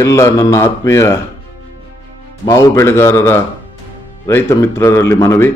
ಎಲ್ಲ ನನ್ನ ಆತ್ಮೀಯ ಮಾವು ಬೆಳೆಗಾರರ ರೈತ ಮಿತ್ರರಲ್ಲಿ ಮನವಿ.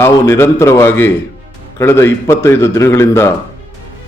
ನಾವು ನಿರಂತರವಾಗಿ ಕಳೆದ ಇಪ್ಪತ್ತೈದು ದಿನಗಳಿಂದ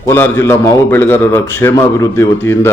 ಕೋಲಾರ ಜಿಲ್ಲಾ ಮಾವು ಬೆಳೆಗಾರರ ಕ್ಷೇಮಾಭಿವೃದ್ಧಿ ವತಿಯಿಂದ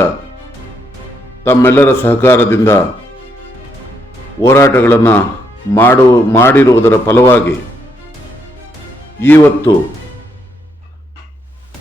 ತಮ್ಮೆಲ್ಲರ ಸಹಕಾರದಿಂದ ಹೋರಾಟಗಳನ್ನು ಮಾಡು, ಮಾಡಿರುವುದರ ಫಲವಾಗಿ ಇವತ್ತು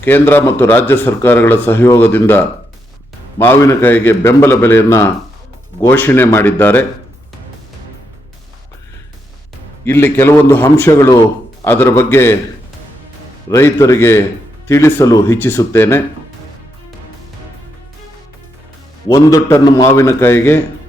ಕೇಂದ್ರ ಮತ್ತು ರಾಜ್ಯ ಸರ್ಕಾರಗಳ ಸಹಯೋಗದಿಂದ ಮಾವಿನಕಾಯಿಗೆ ಬೆಂಬಲ ಬೆಲೆಯನ್ನು ಘೋಷಣೆ ಮಾಡಿದ್ದಾರೆ. ಇಲ್ಲಿ ಕೆಲವೊಂದು ಅಂಶಗಳು ಅದರ ಬಗ್ಗೆ ರೈತರಿಗೆ ತಿಳಿಸಲು ಇಚ್ಛಿಸುತ್ತೇನೆ. ಒಂದು ಟನ್ ಮಾವಿನಕಾಯಿಗೆ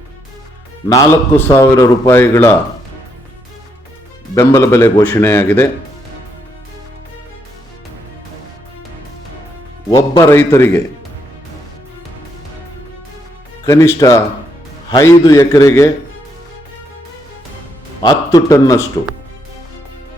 ನಾಲ್ಕು ಸಾವಿರ ರೂಪಾಯಿಗಳ ಬೆಂಬಲ ಬೆಲೆ ಘೋಷಣೆಯಾಗಿದೆ. ಒಬ್ಬ ರೈತರಿಗೆ ಕನಿಷ್ಠ ಐದು ಎಕರೆಗೆ ಹತ್ತು ಟನ್ನಷ್ಟು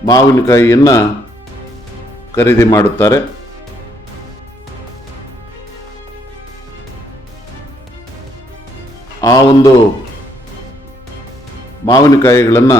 ಮಾವಿನಕಾಯಿಯನ್ನು ಖರೀದಿ ಮಾಡುತ್ತಾರೆ. ಆ ಒಂದು ಮಾವಿನಕಾಯಿಗಳನ್ನು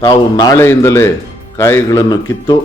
ತಾವು ನಾಳೆಯಿಂದಲೇ ಕಾಯಿಗಳನ್ನು ಕಿತ್ತು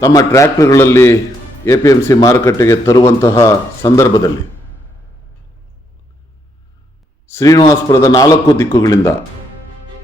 ತಮ್ಮ ಟ್ರ್ಯಾಕ್ಟರ್ಗಳಲ್ಲಿ ಎ ಪಿ ಎಂ ಸಿ ಮಾರುಕಟ್ಟೆಗೆ ತರುವಂತಹ ಸಂದರ್ಭದಲ್ಲಿ ಶ್ರೀನಿವಾಸಪುರದ ನಾಲ್ಕು ದಿಕ್ಕುಗಳಿಂದ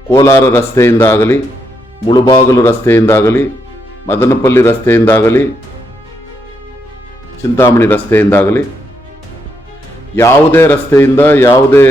ಕೋಲಾರ ರಸ್ತೆಯಿಂದ ಆಗಲಿ, ಮುಳುಬಾಗಲು ರಸ್ತೆಯಿಂದಾಗಲಿ ಮದನಪಲ್ಲಿ ರಸ್ತೆಯಿಂದಾಗಲಿ ಚಿಂತಾಮಣಿ ರಸ್ತೆಯಿಂದಾಗಲಿ ಯಾವುದೇ ರಸ್ತೆಯಿಂದ ಯಾವುದೇ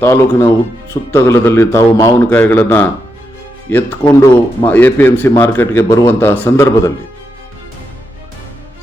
ತಾಲೂಕಿನ ಸುತ್ತಗಲದಲ್ಲಿ ತಾವು ಮಾವಿನಕಾಯಿಗಳನ್ನು ಎತ್ಕೊಂಡು ಮಾ ಎ ಪಿ ಎಂ ಸಿ ಮಾರ್ಕೆಟ್ಗೆ ಬರುವಂತಹ ಸಂದರ್ಭದಲ್ಲಿ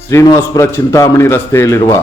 ಶ್ರೀನಿವಾಸಪುರ ಚಿಂತಾಮಣಿ ರಸ್ತೆಯಲ್ಲಿರುವ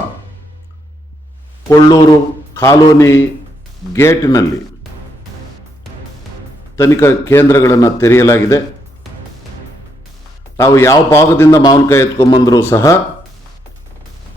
ಕೊಳ್ಳೂರು ಕಾಲೋನಿ ಗೇಟಿನಲ್ಲಿ ತನಿಖಾ ಕೇಂದ್ರಗಳನ್ನು ತೆರೆಯಲಾಗಿದೆ. ತಾವು ಯಾವ ಭಾಗದಿಂದ ಮಾವಿನಕಾಯಿ ಎತ್ಕೊಂಬಂದರೂ ಸಹ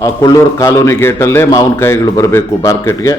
ಆ ಕೊಳ್ಳೂರು ಕಾಲೋನಿ ಗೇಟಲ್ಲೇ ಮಾವಿನಕಾಯಿಗಳು ಬರಬೇಕು ಮಾರ್ಕೆಟ್ಗೆ.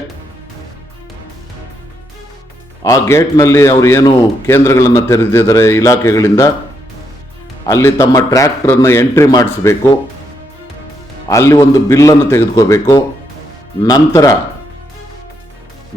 ಆ ಗೇಟ್ನಲ್ಲಿ ಅವರು ಏನು ಕೇಂದ್ರಗಳನ್ನು ತೆರೆದಿದ್ದಾರೆ ಇಲಾಖೆಗಳಿಂದ, ಅಲ್ಲಿ ತಮ್ಮ ಟ್ರ್ಯಾಕ್ಟರನ್ನು ಎಂಟ್ರಿ ಮಾಡಿಸಬೇಕು. ಅಲ್ಲಿ ಒಂದು ಬಿಲ್ಲನ್ನು ತೆಗೆದುಕೋಬೇಕು. ನಂತರ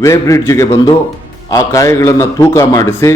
ವೇ ಬ್ರಿಡ್ಜಿಗೆ ಬಂದು ಆ ಕಾಯಿಗಳನ್ನು ತೂಕ ಮಾಡಿಸಿ,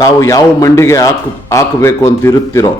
ತಾವು ಯಾವ ಮಂಡಿಗೆ ಹಾಕು, ಹಾಕಬೇಕು ಅಂತ ಇರುತ್ತಿರೋ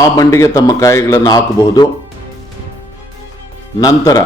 ಆ ಮಂಡಿಗೆ ತಮ್ಮ ಕಾಯಿಗಳನ್ನು ಹಾಕಬಹುದು. ನಂತರ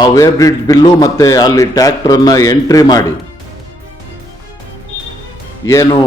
ಆ ವೇ ಬ್ರಿಡ್ಜ್ ಬಿಲ್ಲು ಮತ್ತು ಅಲ್ಲಿ ಟ್ಯಾಕ್ಟ್ರನ್ನು ಎಂಟ್ರಿ ಮಾಡಿ, ಏನು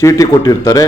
ಚೀಟಿ ಕೊಟ್ಟಿರ್ತಾರೆ,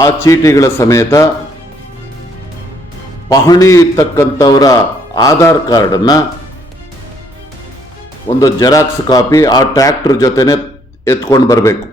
ಆ ಚೀಟಿಗಳ ಸಮೇತ ಪಹಣಿ ಇರ್ತಕ್ಕಂಥವರ ಆಧಾರ್ ಕಾರ್ಡನ್ನು ಒಂದು ಜೆರಾಕ್ಸ್ ಕಾಪಿ ಆ ಟ್ರ್ಯಾಕ್ಟ್ರ್ ಜೊತೆನೆ ಎತ್ಕೊಂಡು ಬರಬೇಕು.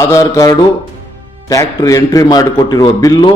ಆಧಾರ್ ಕಾರ್ಡು ಟ್ಯಾಕ್ಟ್ರ್ ಎಂಟ್ರಿ ಮಾಡಿಕೊಟ್ಟಿರುವ ಬಿಲ್ಲು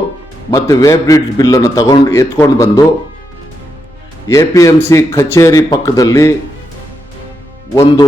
ಮತ್ತು ವೇ ಬ್ರಿಡ್ಜ್ ಬಿಲ್ಲನ್ನು ತಗೊಂಡು ಎತ್ಕೊಂಡು ಬಂದು ಎ ಪಿ ಎಂ ಸಿ ಕಚೇರಿ ಪಕ್ಕದಲ್ಲಿ ಒಂದು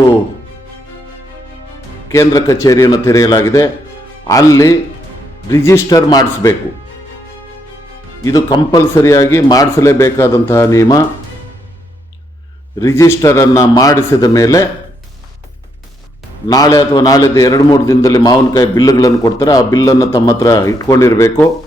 ಕೇಂದ್ರ ಕಚೇರಿಯನ್ನು ತೆರೆಯಲಾಗಿದೆ. ಅಲ್ಲಿ ರಿಜಿಸ್ಟರ್ ಮಾಡಿಸ್ಬೇಕು. ಇದು ಕಂಪಲ್ಸರಿಯಾಗಿ ಮಾಡಿಸಲೇಬೇಕಾದಂತಹ ನಿಯಮ. ರಿಜಿಸ್ಟರನ್ನು ಮಾಡಿಸಿದ ಮೇಲೆ ನಾಳೆ ಅಥವಾ ನಾಳೆದು ಎರಡು ಮೂರು ದಿನದಲ್ಲಿ ಮಾವಿನಕಾಯಿ ಬಿಲ್ಲುಗಳನ್ನು ಕೊಡ್ತಾರೆ. ಆ ಬಿಲ್ಲನ್ನು ತಮ್ಮ ಹತ್ರ ಇಟ್ಕೊಂಡಿರಬೇಕು.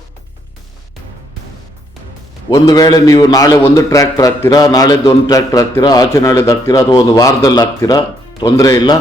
ಒಂದು ವೇಳೆ ನೀವು ನಾಳೆ ಒಂದು ಟ್ರ್ಯಾಕ್ಟರ್ ಹಾಕ್ತೀರಾ, ನಾಳೆದ್ದು ಒಂದು ಟ್ರ್ಯಾಕ್ಟರ್ ಹಾಕ್ತೀರಾ, ಆಚೆ ನಾಳೆದು ಹಾಕ್ತೀರಾ, ಅಥವಾ ಒಂದು ವಾರದಲ್ಲಿ ಹಾಕ್ತೀರಾ, ತೊಂದರೆ ಇಲ್ಲ.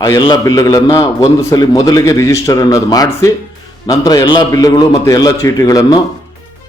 ಆ ಎಲ್ಲ ಬಿಲ್ಲುಗಳನ್ನು ಒಂದು ಸಲ ಮೊದಲಿಗೆ ರಿಜಿಸ್ಟರ್ ಅನ್ನೋದು ಮಾಡಿಸಿ ನಂತರ ಎಲ್ಲ ಬಿಲ್ಲುಗಳು ಮತ್ತು ಎಲ್ಲ ಚೀಟಿಗಳನ್ನು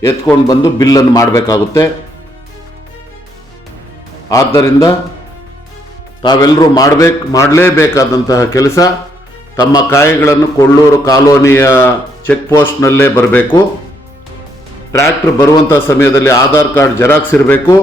ಎತ್ಕೊಂಡು ಬಂದು ಬಿಲ್ಲನ್ನು ಮಾಡಬೇಕಾಗುತ್ತೆ. ಆದ್ದರಿಂದ ತಾವೆಲ್ಲರೂ ಮಾಡಬೇಕು, ಮಾಡಲೇಬೇಕಾದಂತಹ ಕೆಲಸ ತಮ್ಮ ಕಾಯಿಗಳನ್ನು ಕೊಳ್ಳೂರು ಕಾಲೋನಿಯ ಚೆಕ್ ಪೋಸ್ಟ್ನಲ್ಲೇ ಬರಬೇಕು. ಟ್ರ್ಯಾಕ್ಟ್ರ್ ಬರುವಂಥ ಸಮಯದಲ್ಲಿ ಆಧಾರ್ ಕಾರ್ಡ್ ಜೆರಾಕ್ಸ್ ಇರಬೇಕು.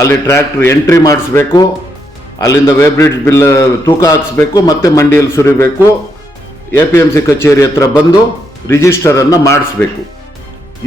ಅಲ್ಲಿ ಟ್ರ್ಯಾಕ್ಟ್ರ್ ಎಂಟ್ರಿ ಮಾಡಿಸ್ಬೇಕು. ಅಲ್ಲಿಂದ ವೇಬ್ರಿಡ್ಜ್ ಬಿಲ್ ತೂಕ ಹಾಕಿಸ್ಬೇಕು, ಮತ್ತು ಮಂಡಿಯಲ್ಲಿ ಸುರಿಬೇಕು. ಎ ಪಿ ಎಂ ಸಿ ಕಚೇರಿ ಹತ್ರ ಬಂದು ರಿಜಿಸ್ಟರನ್ನು ಮಾಡಿಸ್ಬೇಕು.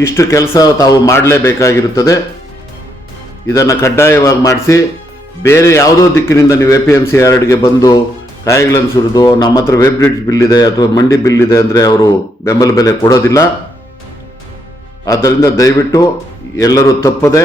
ಇಷ್ಟು ಕೆಲಸ ತಾವು ಮಾಡಲೇಬೇಕಾಗಿರುತ್ತದೆ. ಇದನ್ನು ಕಡ್ಡಾಯವಾಗಿ ಮಾಡಿಸಿ, ಬೇರೆ ಯಾವುದೋ ದಿಕ್ಕಿನಿಂದ ನೀವು ಎ ಪಿ ಎಂ ಸಿ ಯಾರ್ಡ್ಗೆ ಬಂದು ಕಾಯಿಗಳನ್ನು ಸುರಿದು, ನಮ್ಮ ಹತ್ರ ವೆಬ್ ಬ್ರಿಡ್ಜ್ ಬಿಲ್ ಇದೆ ಅಥವಾ ಮಂಡಿ ಬಿಲ್ ಇದೆ ಅಂದರೆ ಅವರು ಬೆಂಬಲ ಬೆಲೆ ಕೊಡೋದಿಲ್ಲ. ಆದ್ದರಿಂದ ದಯವಿಟ್ಟು ಎಲ್ಲರೂ ತಪ್ಪದೆ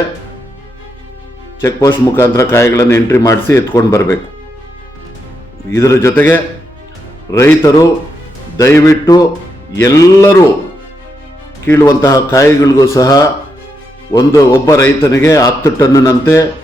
ಚೆಕ್ ಪೋಸ್ಟ್ ಮುಖಾಂತರ ಕಾಯಿಗಳನ್ನು ಎಂಟ್ರಿ ಮಾಡಿಸಿ ಎತ್ಕೊಂಡು ಬರಬೇಕು. ಇದರ ಜೊತೆಗೆ ರೈತರು ದಯವಿಟ್ಟು ಎಲ್ಲರೂ ಕೀಳುವಂತಹ ಕಾಯಿಗಳಿಗೂ ಸಹ ಒಂದು ಒಬ್ಬ ರೈತನಿಗೆ ಹತ್ತು ಟನ್ನಿನಂತೆ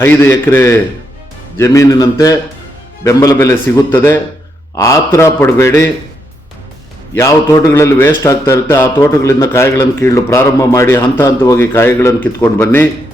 ಐದು ಎಕರೆ ಜಮೀನಿನಂತೆ ಬೆಂಬಲ ಬೆಲೆ ಸಿಗುತ್ತದೆ. ಆ ಪಡಬೇಡಿ. ಯಾವ ತೋಟಗಳಲ್ಲಿ ವೇಸ್ಟ್ ಆಗ್ತಾ ಇರುತ್ತೆ ಆ ತೋಟಗಳಿಂದ ಕಾಯಿಗಳನ್ನು ಕೀಳಲು ಪ್ರಾರಂಭ ಮಾಡಿ ಹಂತ ಹಂತವಾಗಿ ಕಾಯಿಗಳನ್ನು ಕಿತ್ಕೊಂಡು ಬನ್ನಿ.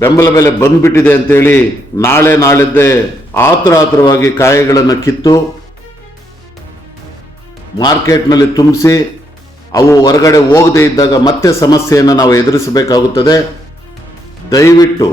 ಬೆಂಬಲ ಬೆಲೆ ಬಂದುಬಿಟ್ಟಿದೆ ಅಂತೇಳಿ ನಾಳೆ ನಾಳಿದ್ದೇ ಆತರ ಆತರವಾಗಿ ಕಾಯಿಗಳನ್ನು ಕಿತ್ತು ಮಾರ್ಕೆಟ್ನಲ್ಲಿ ತುಂಬಿಸಿ ಅವು ಹೊರಗಡೆ ಹೋಗದೇ ಇದ್ದಾಗ ಮತ್ತೆ ಸಮಸ್ಯೆಯನ್ನು ನಾವು ಎದುರಿಸಬೇಕಾಗುತ್ತದೆ. ದಯವಿಟ್ಟು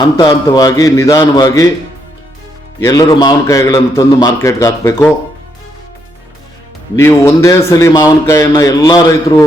ಹಂತ ಹಂತವಾಗಿ, ನಿಧಾನವಾಗಿ ಎಲ್ಲರೂ ಮಾವಿನಕಾಯಿಗಳನ್ನು ತಂದು ಮಾರ್ಕೆಟ್ಗೆ ಹಾಕಬೇಕು. ನೀವು ಒಂದೇ ಸಲ ಮಾವಿನಕಾಯಿಯನ್ನು ಎಲ್ಲ ರೈತರು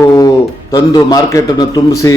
ತಂದು ಮಾರ್ಕೆಟನ್ನು ತುಂಬಿಸಿ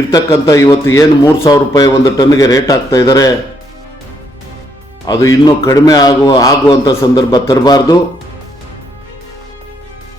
ಇರ್ತಕ್ಕಂಥ ಇವತ್ತು ಏನು ಮೂರು ಸಾವಿರ ರೂಪಾಯಿ ಒಂದು ಟನ್ಗೆ ರೇಟ್ ಆಗ್ತಾ ಇದ್ದಾರೆ, ಅದು ಇನ್ನೂ ಕಡಿಮೆ ಆಗುವ ಆಗುವಂಥ ಸಂದರ್ಭ ತರಬಾರ್ದು.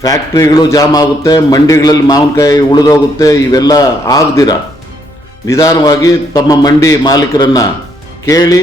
ಫ್ಯಾಕ್ಟ್ರಿಗಳು ಜಾಮ್ ಆಗುತ್ತೆ, ಮಂಡಿಗಳಲ್ಲಿ ಮಾವಿನಕಾಯಿ ಉಳಿದೋಗುತ್ತೆ, ಇವೆಲ್ಲ ಆಗದಿರ? ನಿಧಾನವಾಗಿ ತಮ್ಮ ಮಂಡಿ ಮಾಲೀಕರನ್ನು ಕೇಳಿ,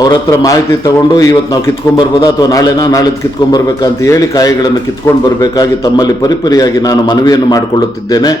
ಅವ್ರ ಹತ್ರ ಮಾಹಿತಿ ತಗೊಂಡು ಇವತ್ತು ನಾವು ಕಿತ್ಕೊಂಡ್ಬರ್ಬೋದಾ ಅಥವಾ ನಾಳೆನಾ? ನಾಳೆ ಕಿತ್ಕೊಂಡ್ಬರ್ಬೇಕಾ ಅಂತ ಹೇಳಿ ಕಾಯಿಗಳನ್ನು ಕಿತ್ಕೊಂಡು ಬರಬೇಕಾಗಿ ತಮ್ಮಲ್ಲಿ ಪರಿಪರಿಯಾಗಿ ನಾನು ಮನವಿಯನ್ನು ಮಾಡಿಕೊಳ್ಳುತ್ತಿದ್ದೇನೆ.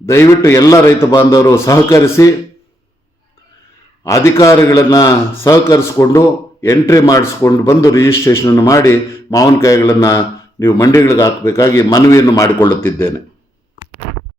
ದಯವಿಟ್ಟು ಎಲ್ಲ ರೈತ ಬಾಂಧವರು ಸಹಕರಿಸಿ, ಅಧಿಕಾರಿಗಳನ್ನು ಸಹಕರಿಸಿಕೊಂಡು ಎಂಟ್ರಿ ಮಾಡಿಸ್ಕೊಂಡು ಬಂದು ರಿಜಿಸ್ಟ್ರೇಷನನ್ನು ಮಾಡಿ ಮಾವಿನಕಾಯಿಗಳನ್ನು ನೀವು ಮಂಡಿಗಳಿಗೆ ಹಾಕಬೇಕಾಗಿ ಮನವಿಯನ್ನು ಮಾಡಿಕೊಳ್ಳುತ್ತಿದ್ದೇನೆ.